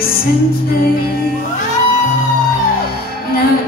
Simply now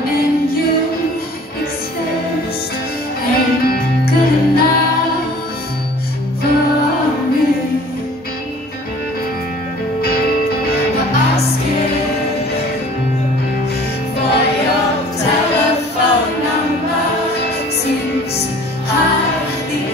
is highly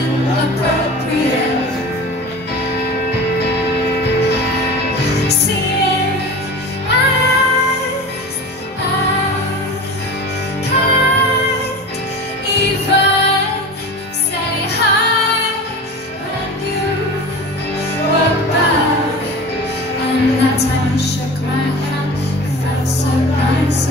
inappropriate.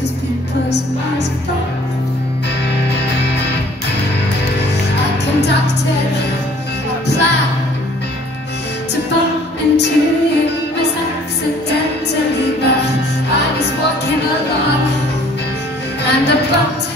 just because I was. I conducted a plan to bump into you Was accidentally, but I was walking along and I bumped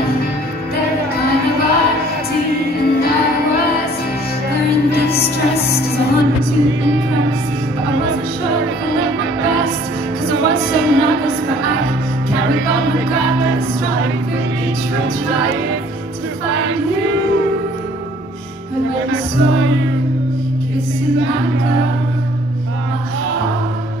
carried on regardless, trying through each room, trying to find you. And when I saw you kissing that girl, my heart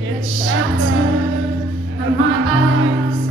it shattered, and my eyes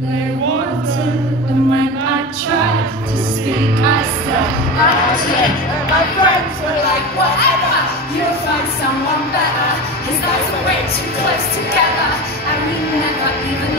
they watered. And when I tried to speak, I said, I did. And my friends were like, whatever, you'll find someone better. His eyes are way too close together, and we never even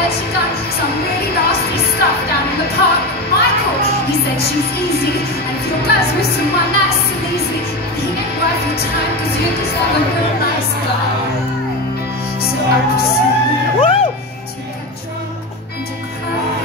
heard you done some really nasty stuff down in the park. Michael, he said she's easy, and if your girl's with someone nice and easy, he ain't worth your time, cause you deserve a real nice guy. So I proceeded to get drunk and to cry,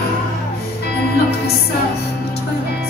and lock myself in the toilet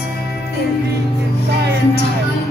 entire night.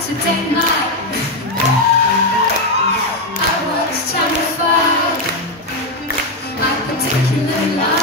Saturday night. I was terrified. I particularly